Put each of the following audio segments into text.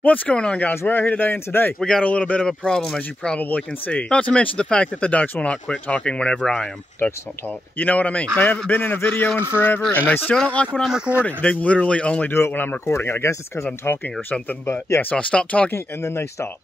What's going on guys? We're out here today and today we got a little bit of a problem as you probably can see. Not to mention the fact that the ducks will not quit talking whenever I am. Ducks don't talk. You know what I mean? They haven't been in a video in forever and they still don't like when I'm recording. They literally only do it when I'm recording. I guess it's because I'm talking or something, but yeah, so I stop talking and then they stop.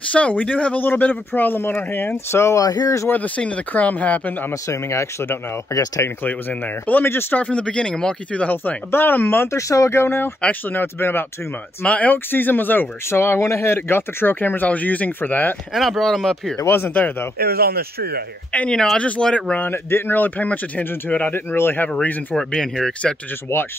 So we do have a little bit of a problem on our hands. So uh, here's where the scene of the crime happened. I'm assuming, I actually don't know. I guess technically it was in there. But let me just start from the beginning and walk you through the whole thing. About a month or so ago now, actually no, it's been about two months. My elk season was over. So I went ahead, and got the trail cameras I was using for that, and I brought them up here. It wasn't there though. It was on this tree right here. And you know, I just let it run. Didn't really pay much attention to it. I didn't really have a reason for it being here except to just watch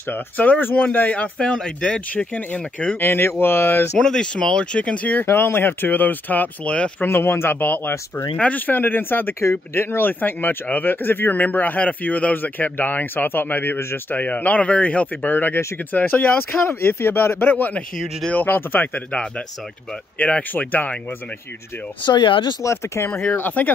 stuff. So there was one day I found a dead chicken in the coop and it was one of these smaller chickens here. I only have two of those tops left left from the ones I bought last spring. I just found it inside the coop. Didn't really think much of it because if you remember, I had a few of those that kept dying. So I thought maybe it was just a uh, not a very healthy bird, I guess you could say. So yeah, I was kind of iffy about it, but it wasn't a huge deal. Not the fact that it died, that sucked, but it actually dying wasn't a huge deal. So yeah, I just left the camera here. I think I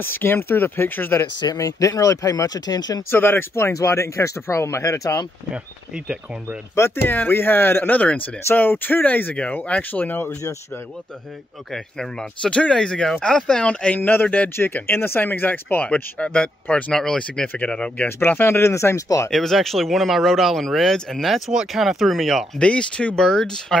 skimmed through the pictures that it sent me. Didn't really pay much attention. So that explains why I didn't catch the problem ahead of time. Yeah, eat that cornbread. But then we had another incident. So two days ago, actually no, it was yesterday. What the heck? Okay, never mind. So two days ago, I found another dead chicken in the same exact spot, which uh, that part's not really significant, I don't guess, but I found it in the same spot. It was actually one of my Rhode Island Reds, and that's what kind of threw me off. These two birds, I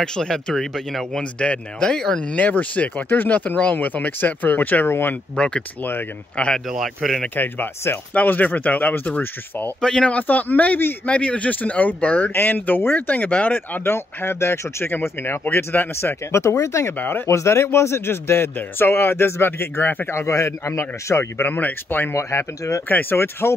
actually had three, but you know, one's dead now. They are never sick. Like there's nothing wrong with them except for whichever one broke its leg and I had to like put it in a cage by itself. That was different though. That was the rooster's fault. But you know, I thought maybe, maybe it was just an old bird. And the weird thing about it, I don't have the actual chicken with me now. We'll get to that in a second. But the weird thing about it was that it wasn't just dead there. So uh, this is about to get graphic. I'll go ahead and I'm not going to show you, but I'm going to explain what happened to it. Okay, so its whole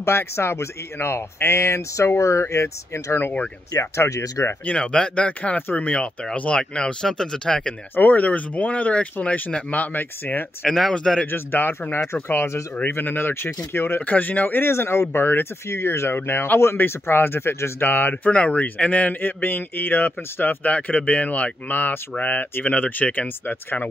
backside was eaten off, and so were its internal organs. Yeah, told you, it's graphic. You know, that, that kind of threw me off there. I was like, no, something's attacking this. Or there was one other explanation that might make sense, and that was that it just died from natural causes, or even another chicken killed it. Because, you know, it is an old bird. It's a few years old now. I wouldn't be surprised if it just died for no reason. And then it being eat up and stuff, that could have been like mice, rats, even other chickens. That's kind of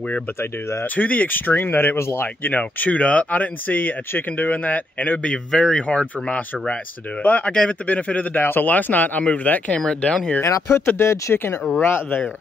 weird, but they do that. To the extreme that it was like, you know, chewed up. I didn't see a chicken doing that, and it would be very hard for mice or rats to do it. But I gave it the benefit of the doubt. So last night, I moved that camera down here, and I put the dead chicken right there.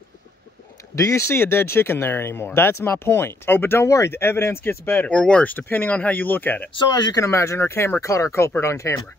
Do you see a dead chicken there anymore? That's my point. Oh, but don't worry, the evidence gets better or worse, depending on how you look at it. So as you can imagine, our camera caught our culprit on camera.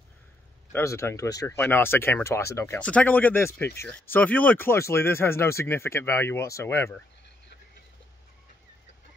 That was a tongue twister. Wait, no, I said camera twice, it don't count. So take a look at this picture. So if you look closely, this has no significant value whatsoever.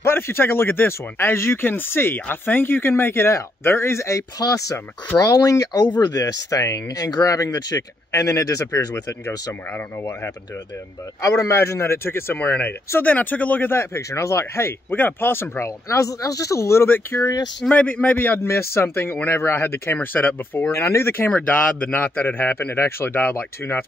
But if you take a look at this one, as you can see, I think you can make it out. There is a possum crawling over this thing and grabbing the chicken and then it disappears with it and goes somewhere. I don't know what happened to it then, but I would imagine that it took it somewhere and ate it. So then I took a look at that picture and I was like, hey, we got a possum problem. And I was, I was just a little bit curious. Maybe, maybe I'd missed something whenever I had the camera set up before. And I knew the camera died the night that it happened. It actually died like two nights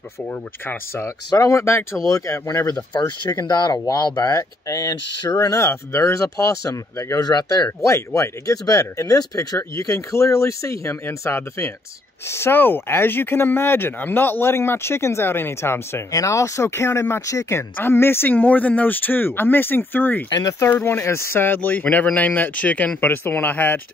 before, which kind of sucks. But I went back to look at whenever the first chicken died a while back. And sure enough, there is a possum that goes right there. Wait, wait, it gets better. In this picture, you can clearly see him inside the fence. So, as you can imagine, I'm not letting my chickens out anytime soon. And I also counted my chickens. I'm missing more than those two. I'm missing three. And the third one is sadly, we never named that chicken, but it's the one I hatched.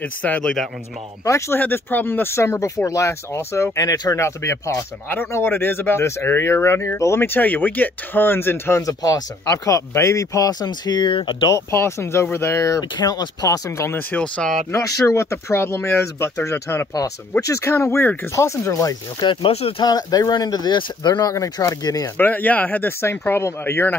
It's sadly that one's mom. I actually had this problem the summer before last also, and it turned out to be a possum. I don't know what it is about this area around here, but let me tell you, we get tons and tons of possum. I've caught baby possums here, adult possums over there, countless possums on this hillside. Not sure what the problem is, but there's a ton of possum, which is kind of weird weird because possums are lazy, okay? Most of the time they run into this, they're not gonna try to get in. But uh, yeah, I had this same problem a year and a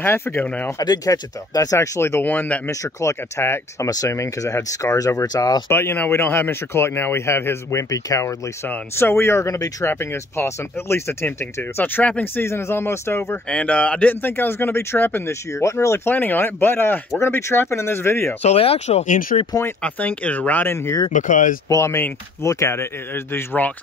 half ago now. I did catch it though. That's actually the one that Mr. Cluck attacked, I'm assuming, because it had scars over its eyes. But you know, we don't have Mr. Cluck now, we have his wimpy, cowardly son. So we are gonna be trapping this possum, at least attempting to. So trapping season is almost over, and uh, I didn't think I was gonna be trapping this year. Wasn't really planning on it, but uh, we're gonna be trapping in this video. So the actual entry point, I think, is right in here because, well, I mean, look at it, it, it these rocks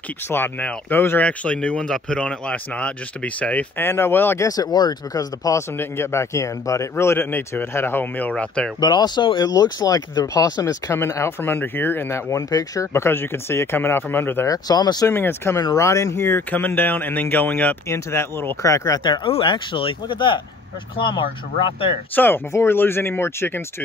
keep sliding out. Those are actually new ones I put on it last night just to be safe. And uh, well, I guess it worked because the possum didn't get back in, but it really didn't need to. It had a whole meal right there. But also it looks like the possum is coming out from under here in that one picture because you can see it coming out from under there. So I'm assuming it's coming right in here, coming down and then going up into that little crack right there. Oh, actually, look at that. There's claw marks right there. So, before we lose any more chickens to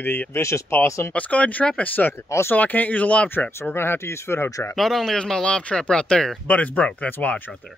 the vicious possum, let's go ahead and trap this sucker. Also, I can't use a live trap, so we're gonna have to use foothold trap. Not only is my live trap right there, but it's broke. That's why it's right there.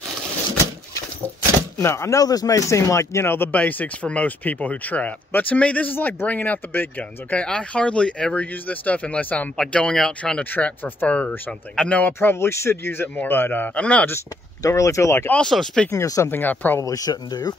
No, I know this may seem like, you know, the basics for most people who trap. But to me, this is like bringing out the big guns, okay? I hardly ever use this stuff unless I'm like going out trying to trap for fur or something. I know I probably should use it more, but uh, I don't know, I just don't really feel like it. Also, speaking of something I probably shouldn't do,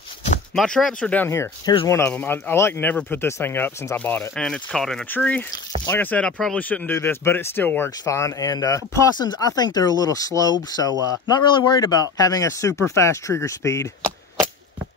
my traps are down here. Here's one of them. I, I, like never put this thing up since I bought it. And it's caught in a tree. Like I said, I probably shouldn't do this, but it still works fine. And uh, possums, I think they're a little slow, so uh, not really worried about having a super fast trigger speed.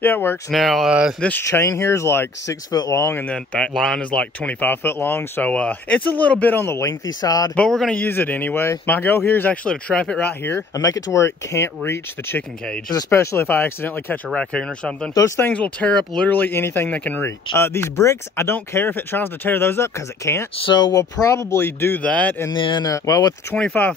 Yeah, it works. Now, uh, this chain here is like six foot long and then that line is like 25 foot long. So, uh, it's a little bit on the lengthy side, but we're going to use it anyway. My goal here is actually to trap it right here and make it to where it can't reach the chicken cage, especially if I accidentally catch a raccoon or something. Those things will tear up literally anything they can reach. Uh, these bricks, I don't care if it tries to tear those up because it can't. So we'll probably do that. And then, uh, well, with the 25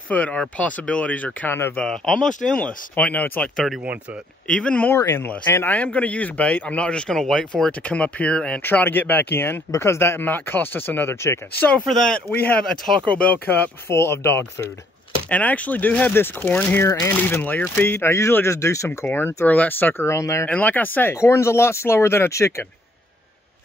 foot, our possibilities are kind of, uh, almost endless. Wait, no, it's like 31 foot. Even more endless. And I am going to use bait. I'm not just going to wait for it to come up here and try to get back in because that might cost us another chicken. So for that, we have a Taco Bell cup full of dog food. And I actually do have this corn here and even layer feed. I usually just do some corn, throw that sucker on there. And like I say, corn's a lot slower than a chicken.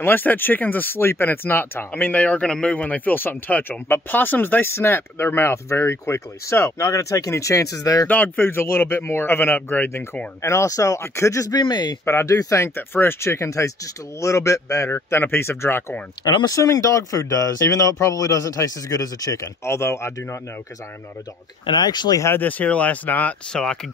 Unless that chicken's asleep and it's not time. I mean, they are to move when they feel something touch them. But possums, they snap their mouth very quickly. So, not to take any chances there. Dog food's a little bit more of an upgrade than corn. And also, it could just be me, but I do think that fresh chicken tastes just a little bit better than a piece of dry corn. And I'm assuming dog food does, even though it probably doesn't taste as good as a chicken. Although, I do not know because I am not a dog. And I actually had this here last night so I could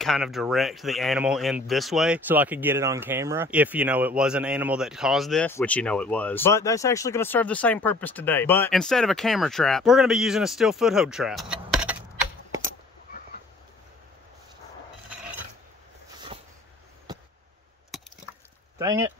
kind of direct the animal in this way so I could get it on camera if, you know, it was an animal that caused this, which you know it was. But that's actually gonna serve the same purpose today. But instead of a camera trap, we're gonna be using a steel foothold trap. Dang it.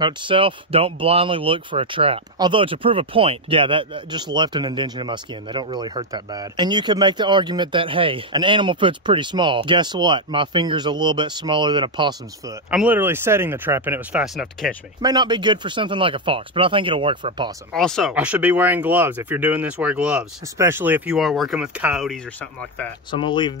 Note to self, don't blindly look for a trap. Although to prove a point, yeah, that, that, just left an indentation in my skin. They don't really hurt that bad. And you could make the argument that, hey, an animal foot's pretty small. Guess what? My finger's a little bit smaller than a possum's foot. I'm literally setting the trap and it was fast enough to catch me. May not be good for something like a fox, but I think it'll work for a possum. Also, I should be wearing gloves. If you're doing this, wear gloves. Especially if you are working with coyotes or something like that. So I'm gonna leave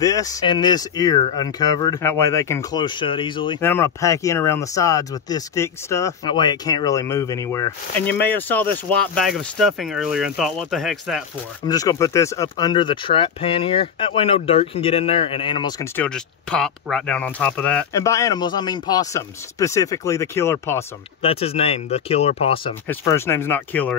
this and this ear uncovered. That way they can close shut easily. Then I'm gonna pack in around the sides with this thick stuff. That way it can't really move anywhere. And you may have saw this white bag of stuffing earlier and thought, what the heck's that for? I'm just gonna put this up under the trap pan here. That way no dirt can get in there and animals can still just pop right down on top of that. And by animals, I mean possums, specifically the killer possum. That's his name, the killer possum. His first name's not killer,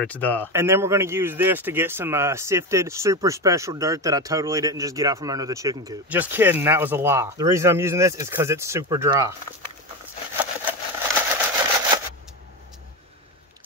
it's the. And then we're gonna use this to get some uh, sifted, super special dirt that I totally didn't just get out from under the chicken coop. Just kidding, that was a lie. The reason I'm using this is because it's super dry.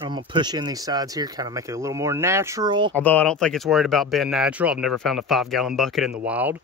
I'm gonna push in these sides here, kind of make it a little more natural. Although I don't think it's worried about being natural. I've never found a five gallon bucket in the wild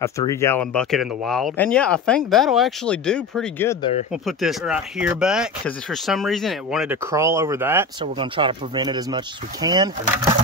a three gallon bucket in the wild. And yeah, I think that'll actually do pretty good there. We'll put this right here back because for some reason it wanted to crawl over that. So we're gonna try to prevent it as much as we can.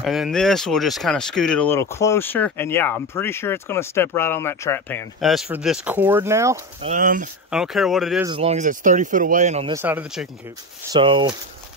And then this, we'll just kind of scoot it a little closer. And yeah, I'm pretty sure it's gonna step right on that trap pan. As for this cord now, um, I don't care what it is as long as it's 30 foot away and on this side of the chicken coop. So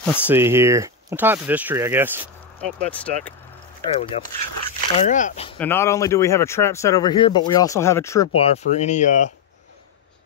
let's see here. We'll tie it to this tree, I guess. Oh, that's stuck. There we go. All right. And not only do we have a trap set over here, but we also have a tripwire for any uh,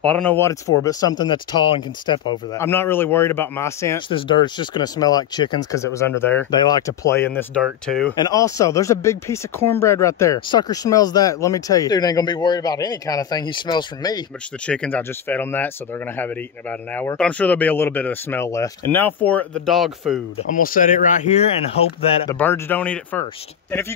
well, I don't know what it's for, but something that's tall and can step over that. I'm not really worried about my scent. This dirt's just gonna smell like chickens because it was under there. They like to play in this dirt too. And also, there's a big piece of cornbread right there. Sucker smells that, let me tell you. Dude ain't gonna be worried about any kind of thing he smells from me. Which the chickens, I just fed them that, so they're gonna have it eaten about an hour. But I'm sure there'll be a little bit of smell left. And now for the dog food. I'm gonna set it right here and hope that the birds don't eat it first. And if you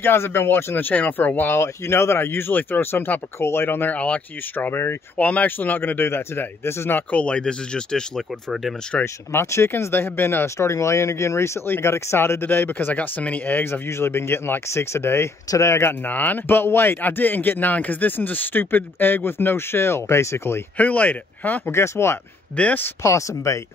guys have been watching the channel for a while, you know that I usually throw some type of Kool-Aid on there. I like to use strawberry. Well, I'm actually not gonna do that today. This is not Kool-Aid. This is just dish liquid for a demonstration. My chickens, they have been uh, starting laying again recently. I got excited today because I got so many eggs. I've usually been getting like six a day. Today I got nine. But wait, I didn't get nine because this is a stupid egg with no shell, basically. Who laid it, huh? Well, guess what? This possum bait.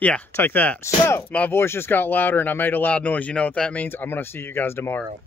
Yeah, take that. So, my voice just got louder and I made a loud noise. You know what that means? I'm to see you guys tomorrow.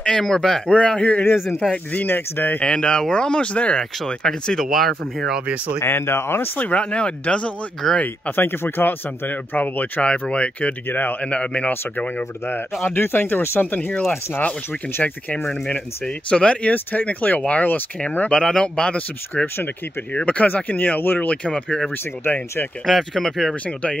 And we're back. We're out here. It is, in fact, the next day. And uh, we're almost there, actually. I can see the wire from here, obviously. And uh, honestly, right now, it doesn't look great. I think if we caught something, it would probably try every way it could to get out. And that would mean also going over to that. I do think there was something here last night, which we can check the camera in a minute and see. So that is technically a wireless camera, but I don't buy the subscription to keep it here because I can, you know, literally come up here every single day and check it. And I have to come up here every single day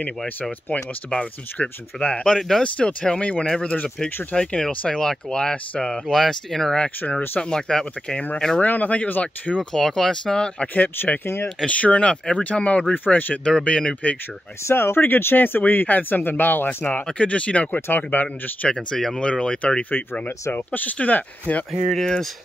anyway, so it's pointless to buy the subscription for that. But it does still tell me whenever there's a picture taken, it'll say like last, uh, Uh, last interaction or something like that with the camera. And around, I think it was like two o'clock last night, I kept checking it. And sure enough, every time I would refresh it, there would be a new picture. So pretty good chance that we had something by last night. I could just, you know, quit talking about it and just check and see. I'm literally 30 feet from it. So let's just do that. Yep, here it is.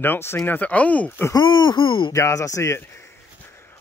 Don't see nothing. Oh, ooh, guys, I see it.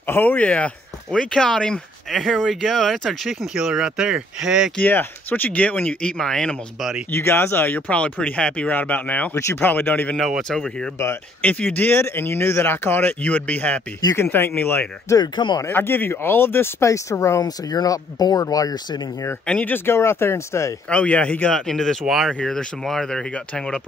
Oh yeah, we caught him. There we go. That's our chicken killer right there. Heck yeah. That's what you get when you eat my animals, buddy. You guys, uh, you're probably pretty happy right about now, but you probably don't even know what's over here. But if you did and you knew that I caught it, you would be happy. You can thank me later. Dude, come on. I give you all of this space to roam so you're not bored while you're sitting here. And you just go right there and stay. Oh yeah, he got into this wire here. There's some wire there. He got tangled up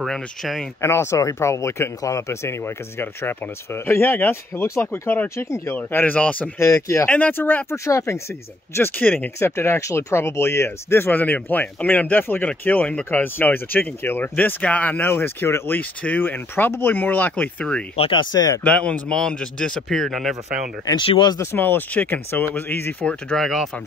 around his chain. And also he probably couldn't climb up this anyway because he's got a trap on his foot. But yeah, guys, it looks like we caught our chicken killer. That is awesome. Heck yeah. And that's a wrap for trapping season. Just kidding, except it actually probably is. This wasn't even planned. I mean, I'm definitely gonna kill him because, no, he's a chicken killer. This guy I know has killed at least two and probably more likely three. Like I said, that one's mom just disappeared and I never found her. And she was the smallest chicken, so it was easy for it to drag off, I'm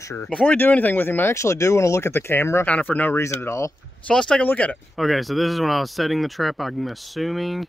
sure. Before we do anything with him, I actually do wanna look at the camera, kind of for no reason at all. So let's take a look at it. Okay, so this is when I was setting the trap, I'm assuming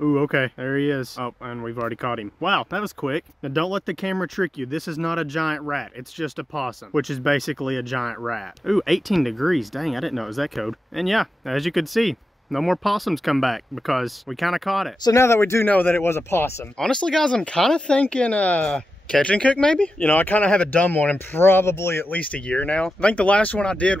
Ooh, okay, there he is. Oh, and we've already caught him. Wow, that was quick. Now don't let the camera trick you. This is not a giant rat. It's just a possum, which is basically a giant rat. Ooh, 18 degrees. Dang, I didn't know it was that cold. And yeah, as you could see, no more possums come back because we kind of caught it. So now that we do know that it was a possum, honestly guys, I'm kind of thinking, uh, catch and cook maybe? You know, I kind of have a dumb one in probably at least a year now. I think the last one I did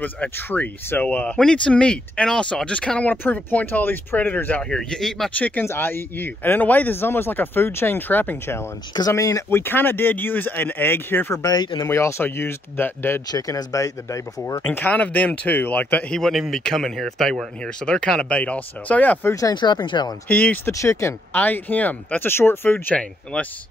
was a tree. So uh, we need some meat. And also, I just kind of want to prove a point to all these predators out here. You eat my chickens, I eat you. And in a way, this is almost like a food chain trapping challenge. Because I mean, we kind of did use an egg here for bait. And then we also used that dead chicken as bait the day before. And kind of them too. Like that, he wouldn't even be coming here if they weren't here. So they're kind of bait also. So yeah, food chain trapping challenge. He eats the chicken. I eat him. That's a short food chain. Unless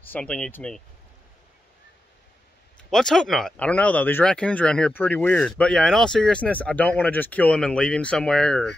something eats me. Let's hope not. I don't know though. These raccoons around here are pretty weird. But yeah, in all seriousness, I don't want to just kill him and leave him somewhere. Or...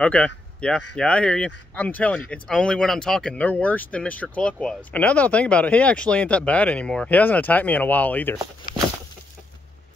Okay. Yeah, yeah, I hear you. I'm telling you, it's only when I'm talking. They're worse than Mr. Cluck was. And now that I think about it, he actually ain't that bad anymore. He hasn't attacked me in a while either.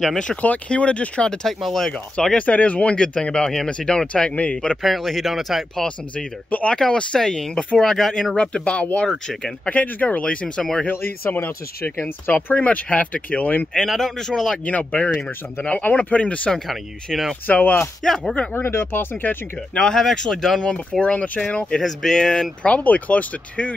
Yeah, Mr. Cluck, he would have just tried to take my leg off. So I guess that is one good thing about him is he don't attack me, but apparently he don't attack possums either. But like I was saying, before I got interrupted by a water chicken, I can't just go release him somewhere. He'll eat someone else's chickens. So I pretty much have to kill him. And I don't just want to like, you know, bury him or something. I, I want to put him to some kind of use, you know? So uh, yeah, we're gonna, we're gonna do a possum catch and cook. Now I have actually done one before on the channel. It has been probably close to two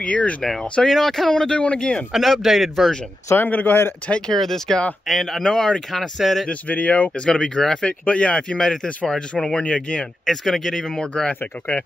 years now. So, you know, I kind of want to do one again, an updated version. So I'm gonna go ahead and take care of this guy. And I know I already kind of said it, this video is going to be graphic. But yeah, if you made it this far, I just want to warn you again. It's going to get even more graphic, okay?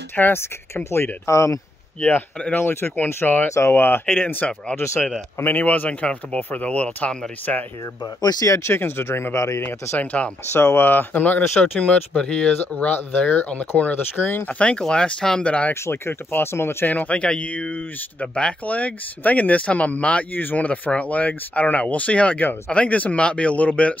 Task completed. Um, yeah, it only took one shot, so uh, he didn't suffer. I'll just say that. I mean, he was uncomfortable for the little time that he sat here, but at least he had chickens to dream about eating at the same time. So uh, I'm not going to show too much, but he is right there on the corner of the screen. I think last time that I actually cooked a possum on the channel, I think I used the back legs. I'm thinking this time I might use one of the front legs. I don't know. We'll see how it goes. I think this one might be a little bit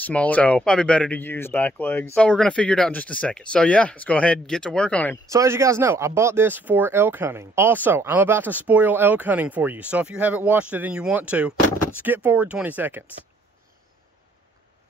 smaller, so might be better to use back legs. But we're going to figure it out in just a second. So yeah, let's go ahead and get to work on him. So as you guys know, I bought this for elk hunting. Also, also, I'm about to spoil elk hunting for you. So if you haven't watched it and you want to, skip forward 20 seconds.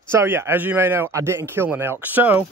So yeah, as you may know, I didn't kill an elk. So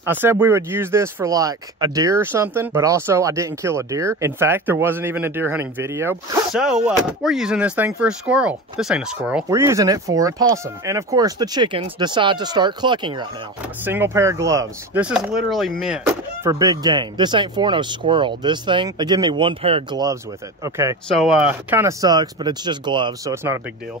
I said we would use this for like a deer or something, but also I didn't kill a deer. In fact, there wasn't even a deer hunting video. So uh, we're using this thing for a squirrel. This ain't a squirrel. We're using it for a possum. And of course, the chickens decide to start clucking right now. A single pair of gloves. This is literally meant for big game. This ain't for no squirrel. This thing, they give me one pair of gloves with it. Okay, so uh, kind of sucks, but it's just gloves, so it's not a big deal.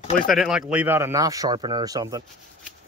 At least I didn't like leave out a knife sharpener or something.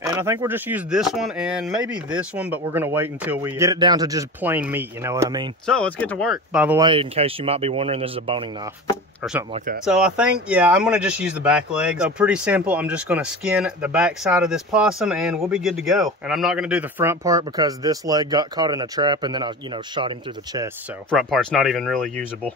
And I think we'll just use this one and maybe this one, but we're gonna wait until we get it down to just plain meat, you know what I mean? So let's get to work. By the way, in case you might be wondering, this is a boning knife or something like that. So I think, yeah, I'm gonna just use the back legs. So pretty simple. I'm just gonna skin the back side of this possum and we'll be good to go. And I'm not gonna do the front part because this leg got caught in a trap and then I, you know, shot him through the chest. So front part's not even really usable.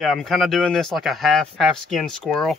Yeah, I'm kind of doing this like a half, half skin squirrel.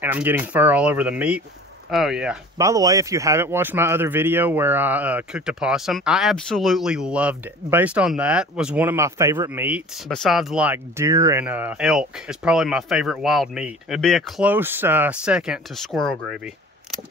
And I'm getting fur all over the meat. Oh yeah. By the way, if you haven't watched my other video where I uh, cooked a possum, I absolutely loved it. Based on that was one of my favorite meats. Besides like deer and uh, elk, it's probably my favorite wild meat. It'd be a close uh, second to squirrel gravy.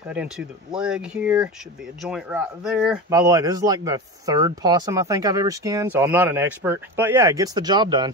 Cut into the leg here. Should be a joint right there. By the way, this is like the third possum I think I've ever skinned, so I'm not an expert. But yeah, it gets the job done.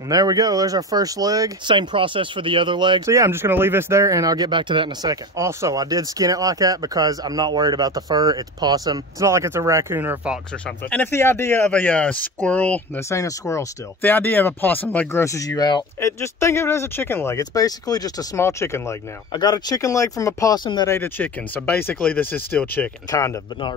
And there we go, there's our first leg. Same process for the other leg. So yeah, I'm just gonna leave this there and I'll get back to that in a second. Also, I did skin it like that because I'm not worried about the fur. It's possum. It's not like it's a raccoon or a fox or something. And if the idea of a uh, squirrel, this ain't a squirrel still. The idea of a possum leg grosses you out. It just think of it as a chicken leg. It's basically just a small chicken leg now. I got a chicken leg from a possum that ate a chicken. So basically this is still chicken. Kind of, but not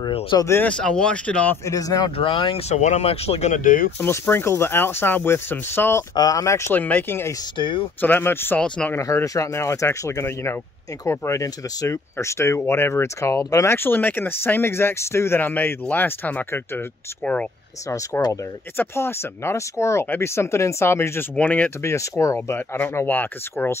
really. So this, I washed it off. It is now drying. So what I'm actually gonna do, I'm gonna sprinkle the outside with some salt. Uh, I'm actually making a stew. So that much salt's not gonna hurt us right now. It's actually gonna, you know, incorporate into the soup or stew, whatever it's called. But I'm actually making the same exact stew that I made last time I cooked a squirrel. It's not a squirrel, Derek. It's a possum, not a squirrel. Maybe something inside me is just wanting it to be a squirrel, but I don't know why, because squirrels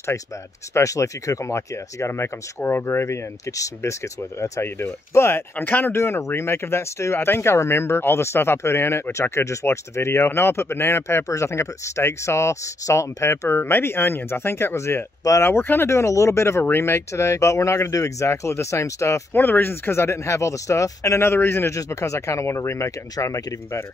taste bad, especially if you cook them like this. You got to make them squirrel gravy and get you some biscuits with it. That's how you do it. But I'm kind of doing a remake of that stew. I think I remember all the stuff I put in it, which I could just watch the video. I know I put banana peppers. I think I put steak sauce, salt and pepper, maybe onions. I think that was it. But uh, we're kind of doing a little bit of a remake today, but we're not going to do exactly the same stuff. One of the reasons is because I didn't have all the stuff. And another reason is just because I kind of want to remake it and try to make it even better.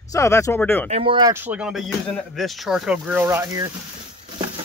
So that's what we're doing. And we're actually gonna be using this charcoal grill right here.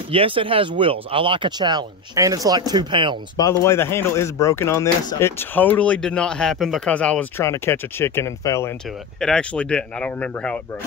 Yes, it has wheels. I like a challenge. And it's like two pounds. By the way, the handle is broken on this. It totally did not happen because I was trying to catch a chicken and fell into it. It actually didn't. I don't remember how it broke.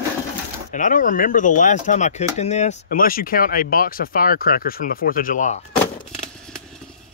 And I don't remember the last time I cooked in this, unless you count a box of firecrackers from the 4th of July.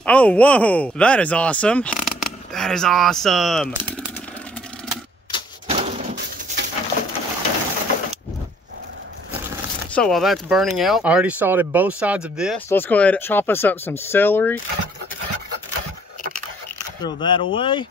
Oh, whoa, that is awesome. That is awesome. So while that's burning out, I already salted both sides of this. So let's go ahead and chop us up some celery. Throw that away.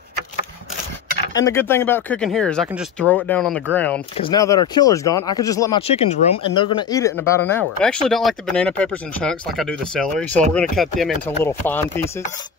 And the good thing about cooking here is I can just throw it down on the ground because now that our killer's gone, I can just let my chickens roam and they're gonna eat it in about an hour. I actually don't like the banana peppers in chunks like I do the celery, so we're gonna cut them into little fine pieces.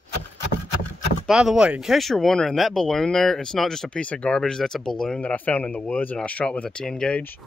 By the way, in case you're wondering, that balloon there, it's not just a piece of garbage, that's a balloon that I found in the woods and I shot with a 10 gauge.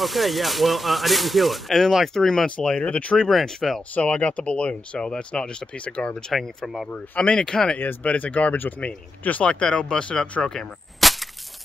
Okay, yeah, well, uh, I didn't kill it. And then like three months later, the tree branch fell, so I got the balloon. So that's not just a piece of garbage hanging from my roof. I mean, it kind of is, but it's a garbage with meaning. Just like that old busted up trail camera.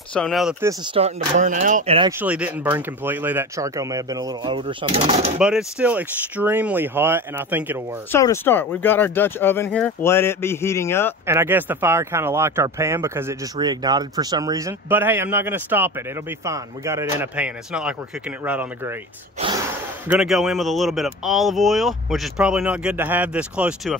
So now that this is starting to burn out, it actually didn't burn completely. That charcoal may have been a little old or something, but it's still extremely hot and I think it'll work. So to start, we've got our Dutch oven here. Let it be heating up. And I guess the fire kind of locked our pan because it just reignited for some reason. But hey, I'm not gonna stop it. It'll be fine. We got it in a pan. It's not like we're cooking it right on the grates. I'm gonna go in with a little bit of olive oil, which is probably not good to have this close to a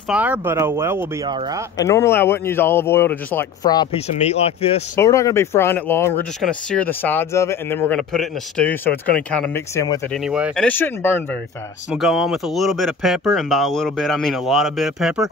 fire, but oh well, we'll be all right. And normally I wouldn't use olive oil to just like fry a piece of meat like this, but we're not gonna be frying it long. We're just gonna sear the sides of it and then we're gonna put it in a stew, so it's gonna kind of mix in with it anyway. And it shouldn't burn very fast. We'll go on with a little bit of pepper, and by a little bit, I mean a lot of bit of pepper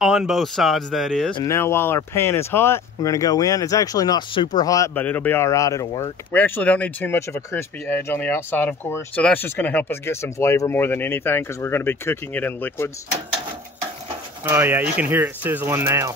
on both sides that is. And now while our pan is hot we're going to go in. It's actually not super hot but it'll be all right it'll work. We actually don't need too much of a crispy edge on the outside of course. So that's just going to help us get some flavor more than anything because we're going to be cooking it in liquids. Oh yeah you can hear it sizzling now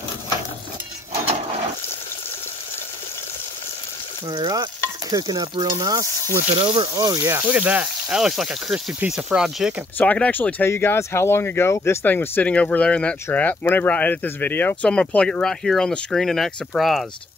all right it's cooking up real nice. Flip it over. Oh yeah, look at that. That looks like a crispy piece of fried chicken. So I could actually tell you guys how long ago this thing was sitting over there in that trap whenever I edit this video. So I'm gonna plug it right here on the screen and act surprised.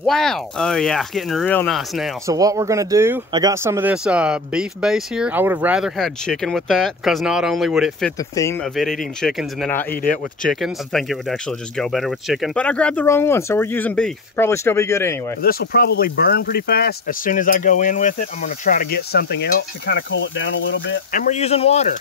Wow. Oh yeah, it's getting real nice now. So what we're gonna do, I got some of this uh, beef base here. I would have rather had chicken with that because not only would it fit the theme of it eating chickens and then I eat it with chickens, I think it would actually just go better with chicken. But I grabbed the wrong one, so we're using beef. Probably still be good anyway. This will probably burn pretty fast. As soon as I go in with it, I'm gonna try to get something else to kind of cool it down a little bit. And we're using water.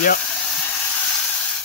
Yep,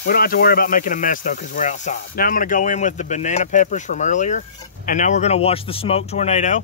we don't have to worry about making a mess though because we're outside. Now I'm gonna go in with the banana peppers from earlier and now we're gonna watch the smoke tornado.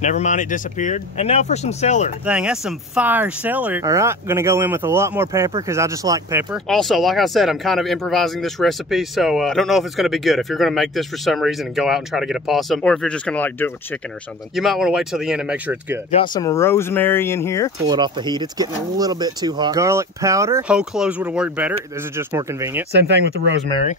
Never mind, it disappeared. And now for some celery. Dang, that's some fire celery. All right, gonna go in with a lot more pepper because I just like pepper. Also, like I said, I'm kind of improvising this recipe, so uh, I don't know if it's gonna be good. If you're gonna make this for some reason and go out and try to get a possum, or if you're just gonna like do it with chicken or something. You might wanna wait till the end and make sure it's good. Got some rosemary in here. Pull it off the heat. It's getting a little bit too hot. Garlic powder. Whole cloves would have worked better. This is just more convenient. Same thing with the rosemary.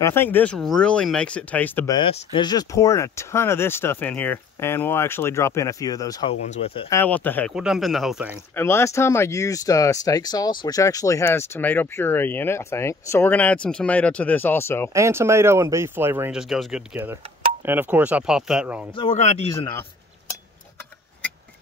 And I think this really makes it taste the best. It's just pouring a ton of this stuff in here and we'll actually drop in a few of those whole ones with it. Ah, what the heck, we'll dump in the whole thing. And last time I used uh, steak sauce, which actually has tomato puree in it, I think. So we're gonna add some tomato to this also. And tomato and beef flavoring just goes good together. And of course I popped that wrong. So we're gonna have to use a knife.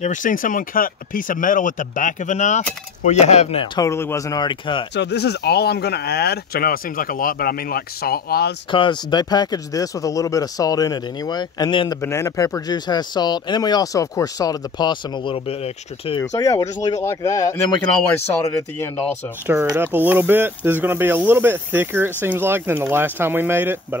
You ever seen someone cut a piece of metal with the back of a knife? Well, you have now. Totally wasn't already cut. So this is all I'm gonna add. So I know it seems like a lot, but I mean like salt-wise. Cause they packaged this with a little bit of salt in it anyway. And then the banana pepper juice has salt. And then we also, of course, salted the possum a little bit extra too. So yeah, we'll just leave it like that. And then we can always salt it at the end also. Stir it up a little bit. This is gonna be a little bit thicker, it seems like, than the last time we made it. But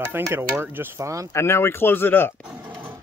I think it'll work just fine. And now we close it up.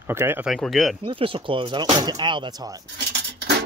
Okay, I think we're good. If this will close, I don't think it, ow, that's hot.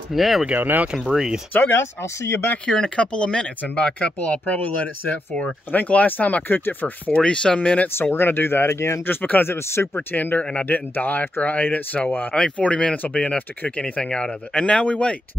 There we go, now it can breathe. So guys, I'll see you back here in a couple of minutes. And by a couple, I'll probably let it set for, I think last time I cooked it for 40 some minutes. So we're gonna do that again, just because it was super tender and I didn't die after I ate it. So uh, I think 40 minutes will be enough to cook anything out of it. And now we wait.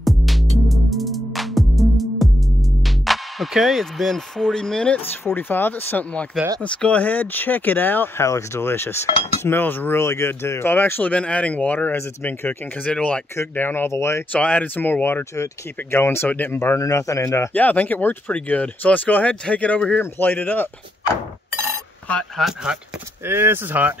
Okay, it's been 40 minutes, 45, something like that. Let's go ahead, check it out. That looks delicious. Smells really good too. So I've actually been adding water as it's been cooking because it'll like cook down all the way. So I added some more water to it to keep it going so it didn't burn or nothing. And uh, yeah, I think it worked pretty good. So let's go ahead, take it over here and plate it up. Hot, hot, hot. This is hot.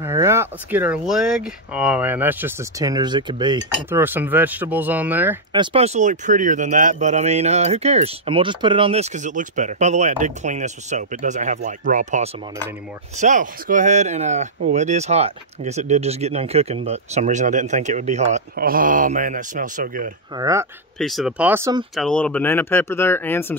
All right, let's get our leg. Oh man, that's just as tender as it could be. We'll throw some vegetables on there. It's supposed to look prettier than that, but I mean, uh, who cares? And we'll just put it on this because it looks better. By the way, I did clean this with soap. It doesn't have like raw possum on it anymore. So let's go ahead and, uh, oh, it is hot. I guess it did just get done cooking, but some reason I didn't think it would be hot. Oh man, that smells so good. All right, piece of the possum. Got a little banana pepper there and some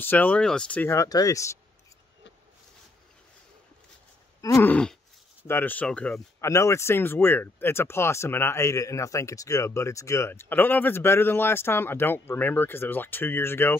celery. Let's see how it tastes. Mmm. That is so good. I know it seems weird. It's a possum and I ate it and I think it's good, but it's good. I don't know if it's better than last time. I don't remember because it was like two years ago.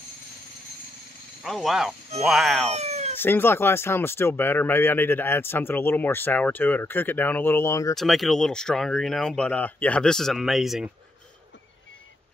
Oh, wow. Wow. Seems like last time was still better. Maybe I needed to add something a little more sour to it or cook it down a little longer to make it a little stronger, you know? But uh, yeah, this is amazing.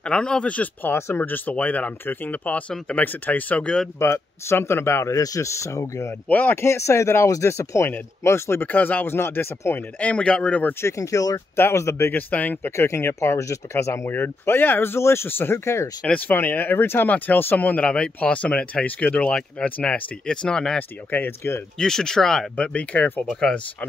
And I don't know if it's just possum or just the way that I'm cooking the possum that makes it taste so good, but something about it, it's just so good. Well, I can't say that I was disappointed, mostly because I was not disappointed. And we got rid of our chicken killer. That was the biggest thing. The cooking it part was just because I'm weird. But yeah, it was delicious, so who cares? And it's funny, every time I tell someone that I've ate possum and it tastes good, they're like, that's nasty. It's not nasty, okay? It's good. You should try it, but be careful because I'm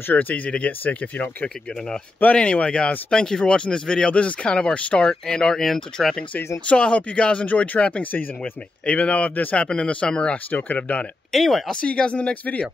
sure it's easy to get sick if you don't cook it good enough. But anyway, guys, thank you for watching this video. This is kind of our start and our end to trapping season. So I hope you guys enjoyed trapping season with me. Even though if this happened in the summer, I still could have done it. Anyway, I'll see you guys in the next video.